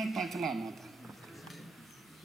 κάνουμε τα κλάματα.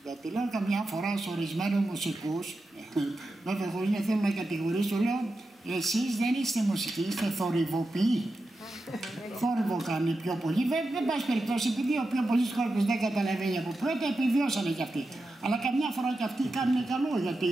Γιατί λέω καμιά φορά σε ορισμένους μουσικούς, βέβαια χωρί να θέλω να κατηγορήσω, λέω εσείς δεν είστε μουσικοί, είστε θορυβοποιοί. Θόρυβο κάνει πιο πολύ. Δεν, δεν πάση περιπτώσει, επειδή ο πιο πολλή κόσμος δεν καταλαβαίνει από πρώτα, επιβιώσανε κι αυτοί. Αλλά καμιά φορά κι αυτοί κάνουν καλό, γιατί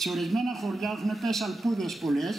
σε ορισμένα χωριά έχουν πέσει αλπούδες πολλές,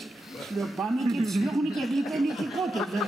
πάνε και τι διώχνουν και γλυκένει ηθικότερε.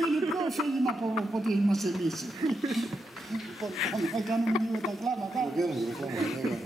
Καμιά φορά αυτή είναι πιο ωφέλιμα από, από ότι είμαστε εμείς. Λοιπόν, να κάνουμε λίγο τα κλάματα. Κάνουμε, κάνουμε.